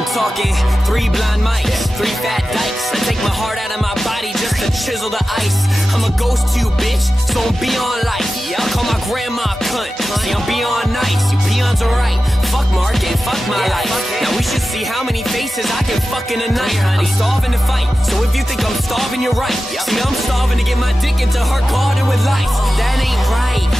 talking three blind mice, three fat dykes. I take my heart out of my body just to chisel the ice. I'm a ghost to you, bitch, so I'm beyond life. I call my grandma cunt. See, I'm beyond nice. You peons are right. Fuck Mark and fuck my life. Now we should see how many faces I can fuck in a night. I'm starving to fight, so if you think I'm starving, you're right. See, I'm starving to get my dick into her garden with lice. That ain't right.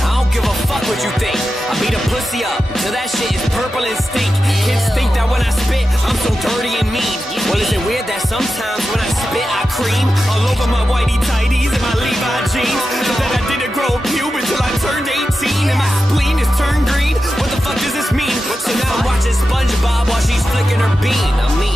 I don't give a fuck what you think. I beat a pussy up till that shit is purple and stink. Kids think that when I spit, I'm so dirty and mean. Well, is it weird that sometimes when I spit, I cream all over my whitey tighties and my Levi jeans? But that I didn't grow a pube until I turned 18 and my spleen is turned green. What the fuck does this mean? So now I'm watching SpongeBob while she's flicking her bean. I'm me.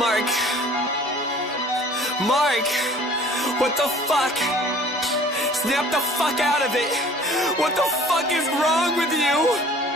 Mark. Mark. What the fuck? Snap the fuck out of it. What the fuck is wrong with you?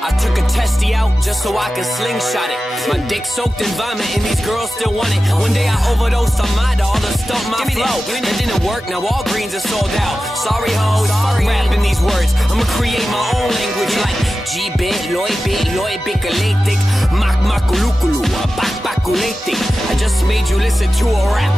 I took a testy out just so I could slingshot it. My dick soaked in vomit and these girls still want it. One day I overdosed on my doll to stump my flow. That didn't work, now all greens are sold out. Sorry hoes, Sorry. fuck rapping these words. I'ma create my own language like G-bit, loy-bit, loy-bit, galactic, mak makulukulu, bak bakulating. I just made you listen to a rap,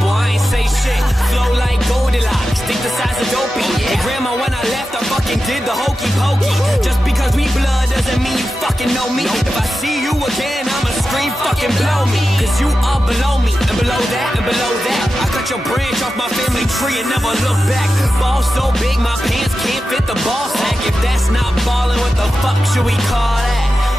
of dopey. Hey, grandma, when I left, I fucking did the hokey pokey. Just because we blood doesn't mean you fucking know me. If I see you again, I'ma scream fucking blow me. Cause you are below me, and below that, and below that. I cut your branch off my family tree and never look back. Ball so big, my pants can't fit the ball sack. If that's not ballin', what the fuck should we call that?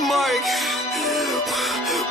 Mark,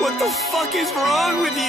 what the fuck is wrong with you?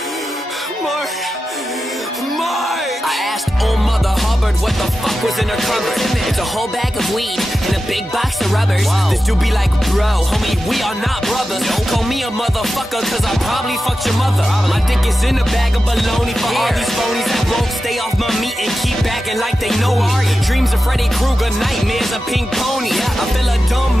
What the fuck was in her cupboard. It's a whole bag of weed and a big box of rubbers. This dude be like, bro, homie, we are not brothers. Don't call me a motherfucker, cause I probably fucked your mother. My dick is in a bag of baloney for all these phonies that won't stay off my meat and keep backing like they know me. Dreams of Freddy Krueger, nightmares of pink pony. I fill a dumb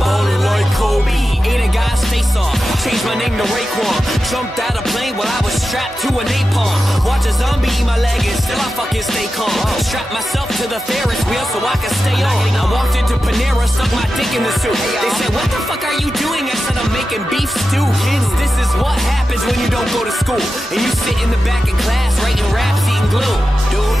my name to Raekwon. Jumped out a plane while I was strapped to a napalm. Watch a zombie eat my leg and still I fucking stay calm. Strap myself to the Ferris wheel so I can stay on. I walked into Panera, stuck my dick in the soup. They said, What the fuck are you doing? I said, I'm making beef stew. Kids, this is what happens when you don't go to school. And you sit in the back of class writing raps, eating glue. Dude.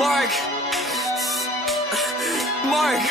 Mark. Mark.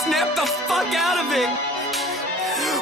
Snap the fuck out of it.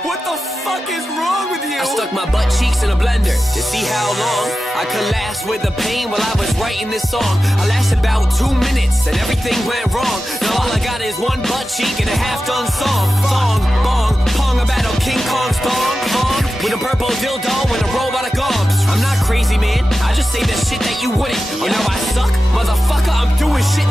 What the fuck is wrong with you? I stuck my butt cheeks in a blender to see how long I could last with the pain while I was writing this song. I lasted about two minutes and everything went wrong. Now all I got is one butt cheek and a half done song. Song, bong, pong, a battle King Kong's bong, bong. With a purple dildo and a robot of gums. I'm not crazy, man. I just say the shit that you wouldn't. Oh, now I suck? Motherfucker, I'm doing shit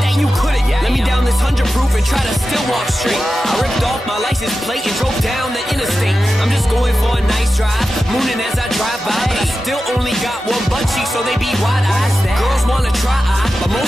that you couldn't. Let me down this hundred proof and try to still walk straight. I ripped off my license plate and drove down the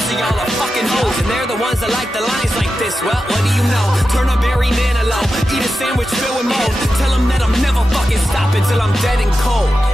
most y'all are fucking hoes. And they're the ones that like the lines like this. Well, what do you know? Turn a Barry Manilow, eat a sandwich filled with mold. Tell them that I'm never fucking stopping till I'm dead and cold.